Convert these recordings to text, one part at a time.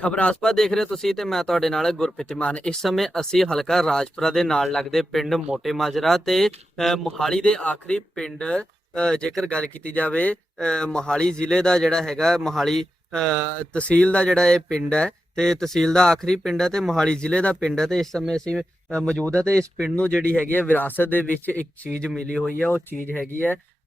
ਖਬਰ ਆਸਪਾ ਦੇਖ ਰਹੇ ਹੋ ਤੁਸੀਂ ਤੇ ਮੈਂ ਤੁਹਾਡੇ ਨਾਲ ਗੁਰਪ੍ਰੀਤ ਮਾਨ। ਇਸ ਸਮੇਂ ਅਸੀਂ ਹਲਕਾ ਰਾਜਪੁਰਾ ਦੇ ਨਾਲ ਲੱਗਦੇ ਪਿੰਡ ਮੋਟੇ ਮਾਜਰਾ ਤੇ ਅ, ਮੋਹਾਲੀ ਦੇ ਆਖਰੀ ਪਿੰਡ ਅ, ਜੇਕਰ ਗੱਲ ਕੀਤੀ ਜਾਵੇ ਅ, ਮੋਹਾਲੀ ਜ਼ਿਲ੍ਹੇ ਦਾ ਜਿਹੜਾ ਹੈਗਾ ਮੋਹਾਲੀ ਅ, ਤਹਿਸੀਲ ਦਾ ਜਿਹੜਾ ਇਹ ਪਿੰਡ ਹੈ ਤੇ ਤਹਿਸੀਲ ਦਾ ਆਖਰੀ ਪਿੰਡ ਹੈ ਤੇ ਮੋਹਾਲੀ ਜ਼ਿਲ੍ਹੇ ਦਾ ਪਿੰਡ ਹੈ ਤੇ ਇਸ ਸਮੇਂ ਅਸੀਂ ਅ, ਮੌਜੂਦ ਹੈ ਤੇ ਇਸ ਪਿੰਡ ਨੂੰ ਜਿਹੜੀ ਹੈਗੀ ਹੈ ਵਿਰਾਸਤ ਦੇ ਵਿੱਚ ਇੱਕ ਚੀਜ਼ ਮਿਲੀ ਹੋਈ ਹੈ ਉਹ ਚੀਜ਼ ਹੈਗੀ ਹੈ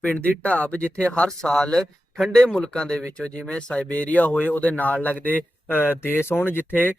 ਪਿੰਡ ਦੀ ਢਾਬ ਜਿੱਥੇ ਹਰ ਸਾਲ ਠੰਡੇ ਮੁਲਕਾਂ ਦੇ ਵਿੱਚੋਂ ਜਿਵੇਂ ਸਾਈਬੇਰੀਆ ਹੋਏ, ਉਹਦੇ ਨਾਲ ਲੱਗਦੇ ਦੇਸ਼ ਹੋਣ ਜਿੱਥੇ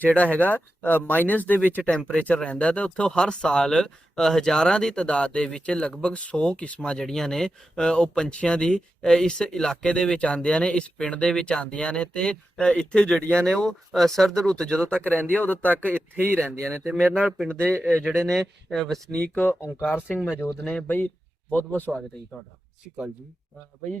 ਜਿਹੜਾ ਹੈਗਾ ਮਾਈਨਸ ਦੇ ਵਿੱਚ ਟੈਂਪਰੇਚਰ ਰਹਿੰਦਾ ਹੈ, ਤੇ ਉੱਥੋਂ ਹਰ ਸਾਲ ਹਜ਼ਾਰਾਂ ਦੀ ਤਾਦਾਦ ਦੇ ਵਿੱਚ ਲਗਭਗ 100 ਕਿਸਮਾਂ ਜਿਹੜੀਆਂ ਨੇ ਉਹ ਪੰਛੀਆਂ ਦੀ ਇਸ ਇਲਾਕੇ ਦੇ ਵਿੱਚ ਆਉਂਦੀਆਂ ਨੇ, ਇਸ ਪਿੰਡ ਦੇ ਵਿੱਚ ਆਉਂਦੀਆਂ ਨੇ ਤੇ ਇੱਥੇ ਜਿਹੜੀਆਂ ਨੇ ਉਹ ਸਰਦ ਰੁੱਤ ਜਦੋਂ ਤੱਕ ਰਹਿੰਦੀ ਹੈ ਉਦੋਂ ਤੱਕ ਇੱਥੇ ਹੀ ਰਹਿੰਦੀਆਂ ਨੇ ਤੇ ਮੇਰੇ ਨਾਲ ਪਿੰਡ ਦੇ ਜਿਹੜੇ ਨੇ ਵਸਨੀਕ ਓਂਕਾਰ ਸਿੰਘ ਮੌਜੂਦ ਨੇ, ਬਈ ਬਹੁਤ ਬਹੁਤ ਸਵਾਗਤ ਹੈ ਜੀ ਤੁਹਾਡਾ। ਸ਼੍ਰੀ ਅਕਾਲ ਜੀ। ਅਹ ਬਈ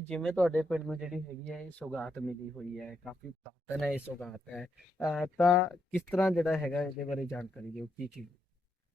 ਜਿਵੇਂ ਤੁਹਾਡੇ ਪਿੰਡ ਨੂੰ ਜਿਹੜੀ ਹੈਗੀ ਹੈ, ਇਹ ਸੌਗਾਤ ਮਿਲੀ ਹੋਈ ਹੈ, ਕਾਫੀ ਪੁਰਾਤਨ ਹੈ, ਇਹ ਸੌਗਾਤ ਹੈ, ਅਹ ਤਾਂ ਕਿਸ ਤਰ੍ਹਾਂ ਜਿਹੜਾ ਹੈਗਾ ਇਹਦੇ ਬਾਰੇ ਜਾਣਕਾਰੀ ਦਿਓ, ਕੀ ਚੀਜ਼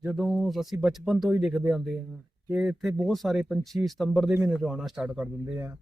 ਜਦੋਂ ਅਸੀਂ ਬਚਪਨ ਤੋਂ ਹੀ ਦੇਖਦੇ ਆਉਂਦੇ ਹਾਂ ਕਿ ਇੱਥੇ ਬਹੁਤ ਸਾਰੇ ਪੰਛੀ ਸਤੰਬਰ ਦੇ ਮਹੀਨੇ ਤੋਂ ਆਉਣਾ ਸਟਾਰਟ ਕਰ ਦਿੰਦੇ ਆ।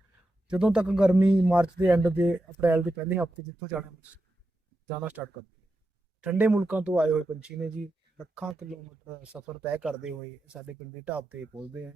ਜਦੋਂ ਤੱਕ ਗਰਮੀ ਮਾਰਚ ਦੇ ਐਂਡ ਦੇ ਅਪ੍ਰੈਲ ਦੇ ਪਹਿਲੇ ਹਫ਼ਤੇ ਜਿੱਥੋਂ ਜਾਣਾ ਜਾਣਾ ਸਟਾਰਟ ਕਰਦੇ ਠੰਡੇ ਮੁਲਕਾਂ ਤੋਂ ਆਏ ਹੋਏ ਪੰਛੀ ਨੇ ਜੀ, ਲੱਖਾਂ ਕਿਲੋਮੀਟਰ ਸਫ਼ਰ ਤੈਅ ਕਰਦੇ ਹੋਏ ਸਾਡੇ ਪਿੰਡ ਦੀ ਢਾਬ ਤੇ ਪਹੁੰਚਦੇ ਆ।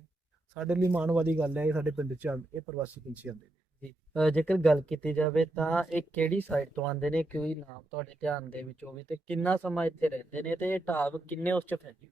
ਸਾਡੇ ਲਈ ਮਾਣ ਵਾਲੀ ਗੱਲ ਹੈ ਇਹ ਸਾਡੇ ਪਿੰਡ 'ਚ ਆਉਣ- ਇਹ ਪ੍ਰਵਾਸੀ ਪੰਛੀ ਆਉਂਦੇ ਨੇ। ਅਹ ਜੇਕਰ ਗੱਲ ਕੀਤੀ ਜਾਵੇ ਤਾਂ ਇਹ ਕਿਹੜੀ ਸਾਈਡ ਤੋਂ ਆਉਂਦੇ ਨੇ ਕੋਈ ਨਾਮ ਤੁਹਾਡੇ ਧਿਆਨ ਦੇ ਵਿੱਚ ਹੋਵੇ ਤੇ ਕਿੰਨਾ ਸਮਾਂ ਇੱਥੇ ਰਹਿੰਦੇ ਨੇ ਤੇ ਇਹ ਢਾਬ ਕਿੰਨੇ ਉਸ ਚ ਫੈਲੀ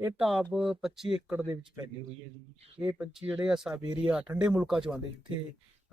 ਇਹ ਢਾਬ 25 ਏਕੜ ਦੇ ਵਿੱਚ ਫੈਲੀ ਹੋਈ ਹੈ ਜੀ। ਇਹ ਪੰਛੀ ਜਿਹੜੇ ਆ ਸਾਈਬੇਰੀਆ ਠੰਡੇ ਮੁਲਕਾਂ ਚੋਂ ਆਉਂਦੇ ਜਿੱਥੇ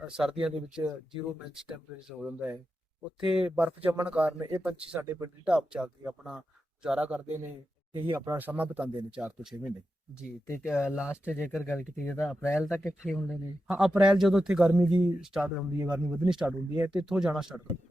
ਸਰਦੀਆਂ ਦੇ ਵਿੱਚ ਜ਼ੀਰੋ ਮਿੰਚ ਟੈਂਪਰੇਚਰ ਹੋ ਜਾਂਦਾ ਹੈ। ਉੱਥੇ ਬਰਫ਼ ਜੰਮਣ ਕਾਰਨ ਇਹ ਪੰਛੀ ਸਾਡੇ ਪਿੰਡ ਦੀ ਢਾਬ ਚ ਆ ਕੇ ਆਪਣਾ ਗੁਜ਼ਾਰਾ ਕਰਦੇ ਨੇ। ਤੇ ਹੀ ਆਪਣਾ ਸਮਾਂ ਬਿਤਾਉਂਦੇ ਨੇ 4 ਤੋਂ 6 ਮਹੀਨੇ ਜੀ ਤੇ ਲਾਸਟ ਜੇਕਰ ਗੱਲ ਕੀਤੀ ਜਾਵੇ ਤਾਂ ਅਪ੍ਰੈਲ ਤੱਕ ਇੱਥੇ ਹੁੰਦੇ ਨੇ ਹਾਂ ਅਪ੍ਰੈਲ ਜਦੋਂ ਇੱਥੇ ਗਰਮੀ ਦੀ ਸਟਾਰਟ ਹੁੰਦੀ ਹੈ ਗਰਮੀ ਵਧਣੀ ਸਟਾਰਟ ਹੁੰਦੀ ਹੈ ਤੇ ਇੱਥੋਂ ਜਾਣਾ ਸਟਾਰਟ ਕਰਦੇ।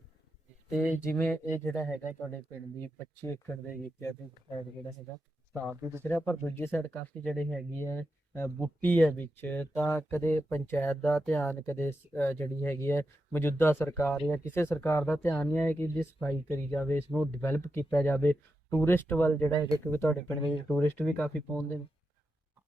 ਤੇ ਜਿਵੇਂ ਇਹ ਜਿਹੜਾ ਹੈਗਾ ਤੁਹਾਡੇ ਪਿੰਡ ਦੀ 25 ਏਕੜ ਦੇ ਵਿੱਚ ਹੈ ਤੇ ਸਾਈਡ ਜਿਹੜਾ ਹੈਗਾ ਸਾਫ਼ ਵੀ ਦਿਖ ਰਿਹਾ ਪਰ ਦੂਜੀ ਸਾਈਡ ਕਾਫੀ ਜਿਹੜੇ ਹੈਗੀ ਹੈ ਬੂਟੀ ਹੈ ਵਿੱਚ ਤਾਂ ਕਦੇ ਪੰਚਾਇਤ ਦਾ ਧਿਆਨ ਕਦੇ ਜਿਹੜੀ ਹੈਗੀ ਹੈ ਮੌਜੂਦਾ ਸਰਕਾਰ ਜਾਂ ਕਿਸੇ ਸਰਕਾਰ ਦਾ ਧਿਆਨ ਨਹੀਂ ਹੈ ਕਿ ਇਹਦੀ ਸਫ਼ਾਈ ਕਰੀ ਜਾਵੇ ਇਸ ਨੂੰ ਡਿਵੈਲਪ ਕੀਤਾ ਜਾਵੇ ਟੂਰਿਸਟ ਵੱਲ ਜਿਹੜਾ ਹੈਗਾ ਕਿਉਂਕਿ ਤੁਹਾਡੇ ਪਿੰਡ ਦੇ ਵਿੱਚ ਟੂਰਿਸਟ ਵੀ ਕਾਫੀ ਪਹੁੰਚਦੇ ਨੇ।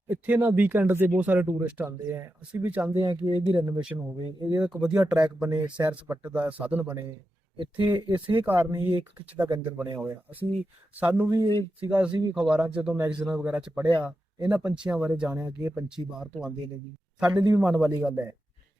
ਇੱਥੇ ਨਾ ਵੀਕਐਂਡ ਤੇ ਬਹੁਤ ਸਾਰੇ ਟੂਰਿਸਟ ਆਉਂਦੇ ਆ। ਅਸੀਂ ਵੀ ਚਾਹੁੰਦੇ ਹਾਂ ਕਿ ਇਹਦੀ ਰੈਨੋਵੇਸ਼ਨ ਹੋਵੇ। ਇਹਦਾ ਇੱਕ ਵਧੀਆ ਟਰੈਕ ਬਣੇ, ਸੈਰ ਸਪਾਟੇ ਦਾ ਸਾਧਨ ਬਣੇ। ਇੱਥੇ ਇਸੇ ਕਾਰਨ ਹੀ ਇਹ ਇੱਕ ਖਿੱਚ ਦਾ ਕੇਂਦਰ ਬਣਿਆ ਹੋਇਆ। ਅਸੀਂ, ਸਾਨੂੰ ਵੀ ਇਹ ਸੀਗਾ, ਅਸੀਂ ਵੀ ਅਖਬਾਰਾਂ 'ਚ ਜਦੋਂ ਮੈਗਜ਼ੀਨਾਂ ਵਗੈਰਾ 'ਚ ਪੜ੍ਹਿਆ, ਇਹਨਾਂ ਪੰਛੀਆਂ ਬਾਰੇ ਜਾਣਿਆ ਕਿ ਇਹ ਪੰਛੀ ਬਾਹਰ ਤੋਂ ਆਉਂਦੇ ਨੇ ਜੀ। ਸਾਡੇ ਲਈ ਵੀ ਮਨ ਵਾਲੀ ਗੱਲ ਹੈ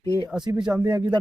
ਤੇ ਅਸੀਂ ਵੀ ਚਾਹੁੰਦੇ ਹਾਂ ਕਿ ਇਹਦਾ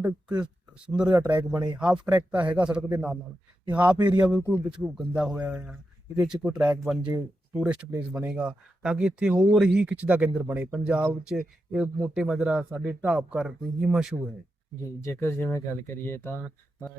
ਸੁੰਦਰ ਜਿਹਾ ਟਰੈਕ ਬਣੇ। ਹਾਫ ਟਰੈਕ ਤਾਂ ਹੈਗਾ ਸੜਕ ਦੇ ਨਾਲ ਨਾਲ ਇਹ ਹਾਫ ਏਰੀਆ ਬਿਲਕੁਲ ਵਿੱਚ ਗੰਦਾ ਹੋਇਆ ਹੋਇਆ। ਹੈ ਇਹਦੇ 'ਚ ਕੋਈ ਟਰੈਕ ਬਣ ਜੇ ਟੂਰਿਸਟ ਪਲੇਸ ਬਣੇਗਾ, ਤਾਂ ਕਿ ਇੱਥੇ ਹੋਰ ਹੀ ਖਿੱਚ ਦਾ ਕੇਂਦਰ ਬਣੇ। ਪੰਜਾਬ 'ਚ ਇਹ ਮੋਟੇ ਮਜਰਾ ਸਾਡੇ ਢਾਬ ਕਰ ਹੀ ਮਸ਼ਹੂਰ ਹੈ। ਜੀ, ਜੇਕਰ ਜਿਵੇਂ ਗੱਲ ਕਰੀਏ ਤਾਂ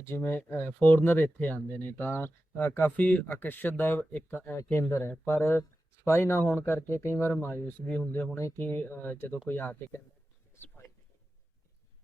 ਜਿਵੇਂ ਫੋਰਨਰ ਇੱਥੇ ਆਉਂਦੇ ਨੇ, ਤਾਂ ਕਾਫੀ ਆਕਰਸ਼ਣ ਦਾ ਇੱਕ ਕੇਂਦਰ ਹੈ। ਪਰ ਸਫ਼ਾਈ ਨਾ ਹੋਣ ਕਰਕੇ ਕਈ ਵਾਰ ਮਾਯੂਸ ਵੀ ਹੁੰਦੇ ਹੋਣੇ ਕਿ ਜਦੋਂ ਕੋਈ ਆ ਕੇ ਕਹਿੰਦਾ ਸਫ਼ਾਈ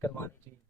ਕਰਵਾਉਣੀ ਚਾਹੀਦੀ।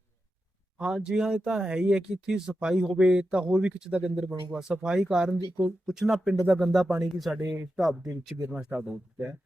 ਹਾਂ ਜੀ ਹਾਂ ਇਹ ਤਾਂ ਹੈ ਹੀ ਹੈ ਕਿ ਇੱਥੇ ਸਫ਼ਾਈ ਹੋਵੇ ਤਾਂ ਹੋਰ ਵੀ ਦਾ ਕੇਂਦਰ ਬਣੂਗਾ। ਸਫ਼ਾਈ ਕਾਰਨ ਦੀ ਕੋਈ ਕੁਛ ਨਾ ਪਿੰਡ ਦਾ ਗੰਦਾ ਪਾਣੀ ਕਿ ਸਾਡੇ ਢਾਬ ਦੇ ਵਿੱਚ ਗਿਰਨਾ ਸਟਾਰਟ ਹੋ ਚੁੱਕਾ ਹੈ।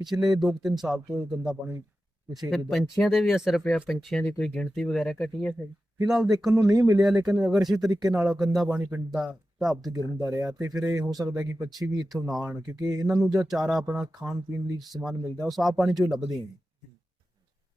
ਪਿਛਲੇ 2-3 ਸਾਲ ਤੋਂ ਇਹ ਗੰਦਾ ਪਾਣੀ ਕਿਸੇ ਫਿਰ ਪੰਛੀਆਂ ਤੇ ਵੀ ਅਸਰ ਪਿਆ ਪੰਛੀਆਂ ਦੀ ਕੋਈ ਗਿਣਤੀ ਵਗੈਰਾ ਘਟੀ ਹੈ ਫਿਰ? ਫਿਲਹਾਲ ਦੇਖਣ ਨੂੰ ਨਹੀਂ ਮਿਲਿਆ ਲੇਕਿਨ ਅਗਰ ਇਸੇ ਤਰੀਕੇ ਨਾਲ ਗੰਦਾ ਪਾਣੀ ਪਿੰਡ ਦਾ ਢਾਬ ਤੇ ਗਿਰਨ ਦਾ ਰਿਹਾ ਤੇ ਫਿਰ ਇਹ ਹੋ ਸਕਦਾ ਕਿ ਪੰਛੀ ਵੀ ਇੱਥੋਂ ਨਾ ਆਉਣ ਕਿਉਂਕਿ ਇਹਨਾਂ ਨੂੰ ਜੋ ਚਾਰਾ ਆਪਣਾ ਖਾਣ ਪੀਣ ਲਈ ਸਮਾਨ ਮਿਲਦਾ ਉਹ ਸਾਫ਼ ਪਾਣੀ ਚੋਂ ਹੀ ਲੱਭਦੇ ਆ।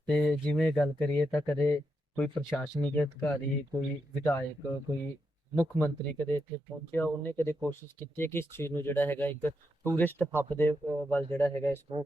ਤੇ ਜਿਵੇਂ ਗੱਲ ਕਰੀਏ ਤਾਂ ਕਦੇ ਕੋਈ ਪ੍ਰਸ਼ਾਸਨਿਕ ਅਧਿਕਾਰੀ, ਕੋਈ ਵਿਧਾਇਕ, ਕੋਈ ਮੁੱਖ ਮੰਤਰੀ ਕਦੇ ਇੱਥੇ ਪਹੁੰਚਿਆ? ਉਹਨੇ ਕਦੇ ਕੋਸ਼ਿਸ਼ ਕੀਤੀ ਹੈ ਕਿ ਇਸ ਚੀਜ਼ ਨੂੰ ਜਿਹੜਾ ਹੈਗਾ ਇੱਕ ਟੂਰਿਸਟ ਹੱਬ ਦੇ ਵੱਲ ਜਿਹੜਾ ਹੈਗਾ ਇਸ ਨੂੰ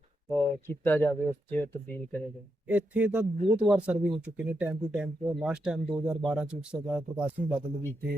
ਕੀਤਾ ਜਾਵੇ, ਉਸ 'ਚ ਤਬਦੀਲ ਕਰਿਆ ਜਾਵੇ? ਇੱਥੇ ਤਾਂ ਬਹੁਤ ਵਾਰ ਸਰਵੇ ਹੋ ਚੁੱਕੇ ਨੇ time to time last time 2012 ਚ ਸਰਦਾਰ ਪ੍ਰਕਾਸ਼ ਸਿੰਘ ਬਾਦਲ ਵੀ ਇੱਥੇ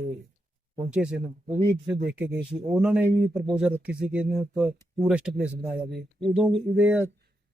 ਪਹੁੰਚੇ ਸੀ ਨਾ, ਉਹ ਵੀ ਇੱਥੇ ਦੇਖ ਕੇ ਗਏ ਸੀ। ਉਹਨਾਂ ਨੇ ਵੀ ਪ੍ਰਪੋਜ਼ਲ ਰੱਖੀ ਸੀ ਕਿ ਇਹਨੂੰ ਇੱਕ ਟੂਰਿਸਟ ਪਲੇਸ ਬਣਾਇਆ ਜਾਵੇ। ਉਦੋਂ ਇਹਦੇ,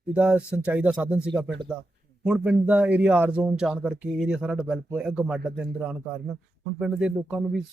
ਇਹਦਾ ਸਿੰਚਾਈ ਦਾ ਸਾਧਨ ਸੀਗਾ ਪਿੰਡ ਦਾ। ਹੁਣ ਪਿੰਡ ਦਾ ਏਰੀਆ ਆਰ ਜ਼ੋਨ ਚ ਆਉਣ ਕਰਕੇ ਏਰੀਆ ਸਾਰਾ ਡਿਵੈਲਪ ਹੋਇਆ ਗਮਾਡਾ ਦੇ ਅੰਦਰ ਆਉਣ ਕਾਰਨ। ਹੁਣ ਪਿੰਡ ਦੇ ਲੋਕਾਂ ਨੂੰ ਵੀ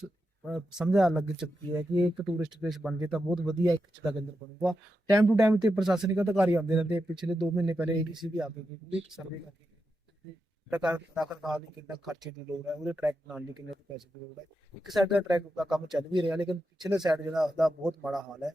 ਸਮਝਾ ਲੱਗ ਚੁੱਕੀ ਹੈ ਕਿ ਇੱਕ ਟੂਰਿਸਟ ਪਲੇਸ ਬਣ ਜੇ ਤਾਂ ਬਹੁਤ ਵਧੀਆ ਇੱਕ ਚੀਜ਼ ਕੇਂਦਰ ਬਣੂਗਾ। ਟਾਈਮ ਟੂ ਟਾਈਮ ਤੇ ਪ੍ਰਸ਼ਾਸਨਿਕ ਅਧਿਕਾਰੀ ਆਉਂਦੇ ਨੇ ਤੇ ਪਿਛਲੇ 2 ਮਹੀਨੇ ਪਹਿਲੇ ਏਡੀਸੀ ਵੀ ਆ ਗਈ ਵੀ ਸਰਵੇ ਕਰਕੇ ਪ੍ਰਕਾਰ ਦਾਖਲ ਖਾਨ ਲਈ ਕਿੰਨਾ ਖਰਚੇ ਦੀ ਲੋੜ ਹੈ, ਉਹਦੇ ਟਰੈਕ ਬਣਾਉਣ ਲਈ ਕਿੰਨੇ ਕੁ ਪੈਸੇ ਦੀ ਲੋੜ ਹੈ। ਇੱਕ ਸਾਈਡ ਦਾ ਟਰੈਕ ਦਾ ਕੰਮ ਚੱਲ ਵੀ ਰਿਹਾ, ਲੇਕਿਨ ਪਿਛਲੇ ਸਾਈਡ ਜਿਹੜਾ ਉਹਦਾ ਬਹੁਤ ਮਾੜਾ ਹਾਲ ਹੈ।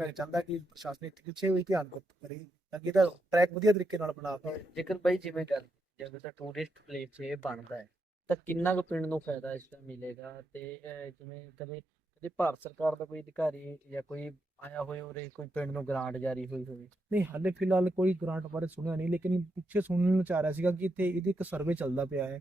ਮੈਂ ਚਾਹੁੰਦਾ ਕਿ ਪ੍ਰਸ਼ਾਸਨ ਇੱਥੇ ਪਿੱਛੇ ਵੀ ਧਿਆਨ ਕ- ਕਰੇ ਤਾਂ ਕਿ ਇਹਦਾ ਟਰੈਕ ਵਧੀਆ ਤਰੀਕੇ ਨਾਲ ਬਣਾ ਕੇ ਜੇਕਰ ਬਾਈ ਜਿਵੇਂ ਗੱਲ ਜਦੋਂ ਤਾਂ ਟੂਰਿਸਟ ਪਲੇਸ ਇਹ ਬਣਦਾ ਹੈ ਤਾਂ ਕਿੰਨਾ ਕੁ ਪਿੰਡ ਨੂੰ ਫਾਇਦਾ ਇਸ ਦਾ ਮਿਲੇਗਾ? ਤੇ ਜਿਵੇਂ ਕਦੇ ਕਦੇ ਭਾਰਤ ਸਰਕਾਰ ਦਾ ਕੋਈ ਅਧਿਕਾਰੀ ਜਾਂ ਕੋਈ ਆਇਆ ਹੋਏ ਉਰੇ ਕੋਈ ਪਿੰਡ ਨੂੰ ਗ੍ਰਾਂਟ ਜਾਰੀ ਹੋਈ ਹੋਵੇ? ਨਹੀਂ ਹਾਲੇ ਫਿਲਹਾਲ ਕੋਈ ਗ੍ਰਾਂਟ ਬਾਰੇ ਸੁਣਿਆ ਨਹੀਂ ਲੇਕਿਨ ਪਿੱਛੇ ਸੁਣਨ ਨੂੰ ਚਾਹ ਰਿਹਾ ਸੀਗਾ ਕਿ ਇੱਥੇ ਇਹਦੀ ਇੱਕ ਸਰਵੇ ਚੱਲਦਾ ਪਿਆ ਹੈ।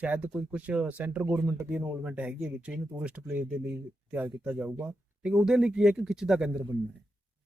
ਸ਼ਾਇਦ ਕੋਈ ਕੁਝ ਸੈਂਟਰ ਗਵਰਨਮੈਂਟ ਦੀ ਇਨਵੋਲਵਮੈਂਟ ਹੈਗੀ ਵਿੱਚ, ਇਹਨੂੰ ਟੂਰਿਸਟ ਪਲੇਸ ਦੇ ਲਈ ਤਿਆਰ ਕੀਤਾ ਜਾਊਗਾ। ਤੇ ਉਹਦੇ ਲਈ ਕੀ ਹੈ ਕਿ ਖਿੱਚ ਦਾ ਕੇਂਦਰ ਬਣਨਾ ਹੈ।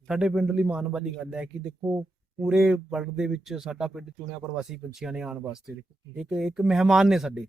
ਸਾਡੇ ਪਿੰਡ ਲਈ ਮਾਣ ਵਾਲੀ ਗੱਲ ਹੈ ਕਿ ਦੇਖੋ, ਪੂਰੇ ਵਰਲਡ ਦੇ ਵਿੱਚ ਸਾਡਾ ਪਿੰਡ ਚੁਣਿਆ ਪ੍ਰਵਾਸੀ ਪੰਛੀਆਂ ਨੇ ਆਉਣ ਵਾਸਤੇ। ਇੱਕ ਇੱਕ ਮਹਿਮਾਨ ਨੇ ਸਾਡੇ।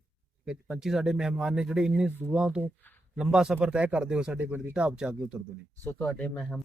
ਪੰਛੀ ਸਾਡੇ ਮਹਿਮਾਨ ਨੇ ਜਿਹੜੇ ਇੰਨੇ ਦੂਰਾਂ ਤੋਂ ਲੰਬਾ ਸਫ਼ਰ ਤੈਅ ਕਰਦੇ ਹੋ ਸਾਡੇ ਪਿੰਡ ਦੀ ਢਾਬ ਚ ਆ ਕੇ ਉਤਰਦੇ ਨੇ। ਸੋ ਤੁਹਾਡੇ ਮਹਿਮਾਨ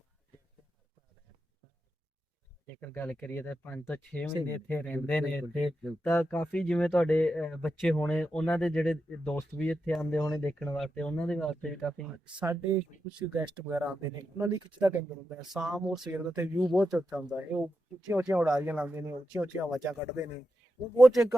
ਜੇਕਰ ਗੱਲ ਕਰੀਏ ਤਾਂ 5 ਤੋਂ 6 ਮਹੀਨੇ ਇੱਥੇ ਰਹਿੰਦੇ ਨੇ ਇੱਥੇ। ਤਾਂ ਕਾਫੀ ਜਿਵੇਂ ਤੁਹਾਡੇ ਬੱਚੇ ਹੋਣੇ ਉਹਨਾਂ ਦੇ ਜਿਹੜੇ ਦੋਸਤ ਵੀ ਇੱਥੇ ਆਉਂਦੇ ਹੋਣੇ ਦੇਖਣ ਵਾਸਤੇ ਉਹਨਾਂ ਦੇ ਵਾਸਤੇ ਵੀ ਕਾਫੀ ਸਾਡੇ ਕੁਝ ਗੈਸਟ ਵਗੈਰਾ ਆਉਂਦੇ ਨੇ ਉਹਨਾਂ ਲਈ ਖਿੱਚ ਦਾ ਕੇਂਦਰ ਹੁੰਦਾ ਹੈ। ਸ਼ਾਮ ਔਰ ਸਵੇਰ ਦਾ ਤੇ ਵਿਊ ਬਹੁਤ ਅੱਛਾ ਹੁੰਦਾ ਹੈ। ਇਹ ਉਹ ਉੱਚੀਆਂ ਉੱਚੀਆਂ ਉਡਾਰੀਆਂ ਲਾਉਂਦੇ ਨੇ ਉੱਚੀਆਂ ਉੱਚੀਆਂ ਆਵਾਜ਼ਾਂ ਕੱਢਦੇ ਨੇ। ਉਹ ਬਹੁਤ ਇੱਕ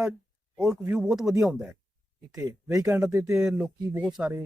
ਉਹ ਵਿਊ ਬਹੁਤ ਵਧੀਆ ਹੁੰਦਾ ਹੈ ਇੱਥੇ। ਵੀਕਐਂਡ ਤੇ ਤੇ ਲੋਕੀ ਬਹੁਤ ਸਾਰੇ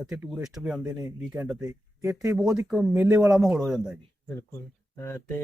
ਇੱਥੇ ਟੂਰਿਸਟ ਵੀ ਆਉਂਦੇ ਨੇ ਵੀਕਐਂਡ ਤੇ। ਤੇ ਇੱਥੇ ਬਹੁਤ ਇੱਕ ਮੇਲੇ ਵਾਲਾ ਮਾਹੌਲ ਹੋ ਜਾਂਦਾ ਹੈ ਜੀ। ਬਿਲਕੁਲ। ਤੇ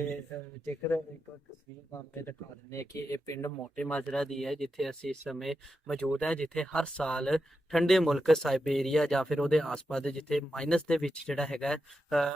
ਜੇਕਰ ਇੱਕ ਤਸਵੀਰ ਤੁਹਾਨੂੰ ਦਿਖਾ ਦਿੰਦੇ ਕਿ ਇਹ ਪਿੰਡ ਮੋਟੇ ਮਾਜਰਾ ਦੀ ਹੈ, ਜਿੱਥੇ ਅਸੀਂ ਇਸ ਸਮੇਂ ਮੌਜੂਦ ਹੈ, ਜਿੱਥੇ ਹਰ ਸਾਲ ਠੰਡੇ ਮੁਲਕ ਸਾਈਬੇਰੀਆ ਜਾਂ ਫਿਰ ਉਹਦੇ ਆਸ-ਪਾਸ ਦੇ ਜਿੱਥੇ ਮਾਈਨਸ ਦੇ ਵਿੱਚ ਜਿਹੜਾ ਹੈਗਾ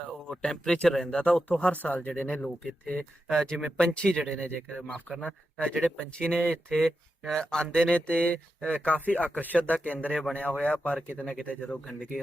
ਉਹ ਟੈਂਪਰੇਚਰ ਰਹਿੰਦਾ, ਤਾਂ ਉੱਥੋਂ ਹਰ ਸਾਲ ਜਿਹੜੇ ਨੇ ਲੋਕ ਇੱਥੇ ਜਿਵੇਂ ਪੰਛੀ ਜਿਹੜੇ ਨੇ ਜੇਕਰ ਮਾਫ ਕਰਨਾ ਜਿਹੜੇ ਪੰਛੀ ਨੇ ਇੱਥੇ ਅਹ ਨੇ ਤੇ ਕਾਫੀ ਆਕਰਸ਼ਿਤ ਦਾ ਕੇਂਦਰ ਇਹ ਬਣਿਆ ਹੋਇਆ, ਪਰ ਕਿਤੇ ਨਾ ਕਿਤੇ ਜਦੋਂ ਗੰਦਗੀ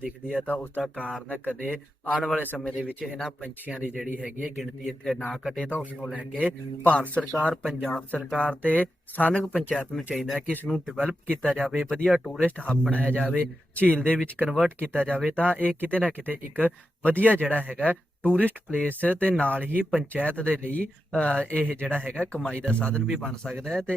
ਦਿਖਦੀ ਹੈ ਤਾਂ ਉਸ ਦਾ ਕਾਰਨ ਕਦੇ ਆਉਣ ਵਾਲੇ ਸਮੇਂ ਦੇ ਵਿੱਚ ਇਹਨਾਂ ਪੰਛੀਆਂ ਦੀ ਜਿਹੜੀ ਹੈਗੀ ਹੈ ਗਿਣਤੀ ਇੱਥੇ ਨਾ ਘਟੇ ਤਾਂ ਉਸ ਨੂੰ ਲੈ ਕੇ ਭਾਰਤ ਸਰਕਾਰ, ਪੰਜਾਬ ਸਰਕਾਰ ਤੇ ਸਥਾਨਕ ਪੰਚਾਇਤ ਨੂੰ ਚਾਹੀਦਾ ਹੈ ਕਿ ਇਸ ਨੂੰ ਡਿਵੈਲਪ ਕੀਤਾ ਜਾਵੇ, ਵਧੀਆ ਟੂਰਿਸਟ ਹੱਬ ਬਣਾਇਆ ਜਾਵੇ, ਝੀਲ ਦੇ ਵਿੱਚ ਕਨਵਰਟ ਕੀਤਾ ਜਾਵੇ ਤਾਂ ਇਹ ਕਿਤੇ ਨਾ ਕਿਤੇ ਇੱਕ ਵਧੀਆ ਜਿਹੜਾ ਹੈਗਾ ਟੂਰਿਸਟ ਪਲੇਸ ਤੇ ਨਾਲ ਹੀ ਪੰਚਾਇਤ ਦੇ ਲਈ ਅਹ, ਇਹ ਜਿਹੜਾ ਹੈਗਾ ਕਮਾਈ ਦਾ ਸਾਧਨ ਵੀ ਬਣ ਸਕਦਾ ਹੈ ਤੇ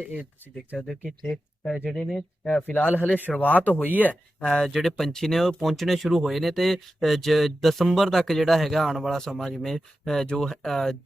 ਇਹ ਤੁਸੀਂ ਦੇਖ ਸਕਦੇ ਹੋ ਕਿ ਇੱਥੇ ਜਿਹੜੇ ਨੇ ਫਿਲਹਾਲ ਹਲੇ ਸ਼ੁਰੂਆਤ ਹੋਈ ਹੈ ਜਿਹੜੇ ਪੰਛੀ ਨੇ ਉਹ ਪਹੁੰਚਣੇ ਸ਼ੁਰੂ ਹੋਏ ਨੇ ਤੇ ਦਸੰਬਰ ਤੱਕ ਜਿਹੜਾ ਹੈਗਾ ਆਉਣ ਵਾਲਾ ਸਮਾਂ, ਜਿਵੇਂ ਜੋ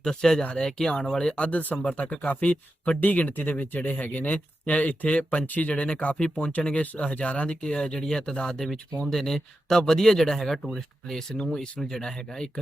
ਦੱਸਿਆ ਜਾ ਰਿਹਾ ਹੈ ਕਿ ਆਉਣ ਵਾਲੇ ਅੱਧ ਦਸੰਬਰ ਤੱਕ ਕਾਫੀ ਵੱਡੀ ਗਿਣਤੀ ਦੇ ਵਿੱਚ ਜਿਹੜੇ ਹੈਗੇ ਨੇ ਇੱਥੇ ਪੰਛੀ ਜਿਹੜੇ ਨੇ ਕਾਫੀ ਪਹੁੰਚਣਗੇ ਹਜ਼ਾਰਾਂ ਦੀ ਜਿਹੜੀ ਹੈ ਤਾਦਾਦ ਦੇ ਵਿੱਚ ਪਹੁੰਚਦੇ ਨੇ, ਤਾਂ ਵਧੀਆ ਜਿਹੜਾ ਹੈਗਾ ਟੂਰਿਸਟ ਪਲੇਸ ਨੂੰ, ਇਸ ਨੂੰ ਜਿਹੜਾ ਹੈਗਾ ਇੱਕ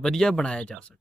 ਵਧੀਆ ਬਣਾਇਆ ਜਾ ਸਕਦਾ।